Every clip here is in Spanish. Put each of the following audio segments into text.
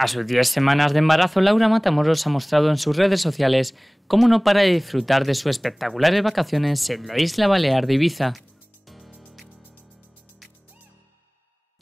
A sus 10 semanas de embarazo, Laura Matamoros ha mostrado en sus redes sociales cómo no para de disfrutar de sus espectaculares vacaciones en la isla balear de Ibiza.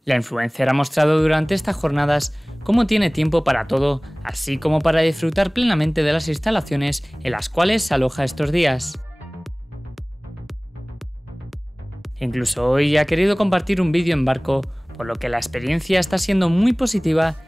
La influencer ha mostrado durante estas jornadas cómo tiene tiempo para todo, así como para disfrutar plenamente de las instalaciones en las cuales se aloja estos días. Incluso hoy ha querido compartir un vídeo en barco, por lo que la experiencia está siendo muy positiva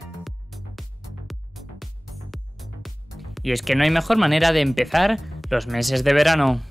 Y es que no hay mejor manera de empezar los meses de verano.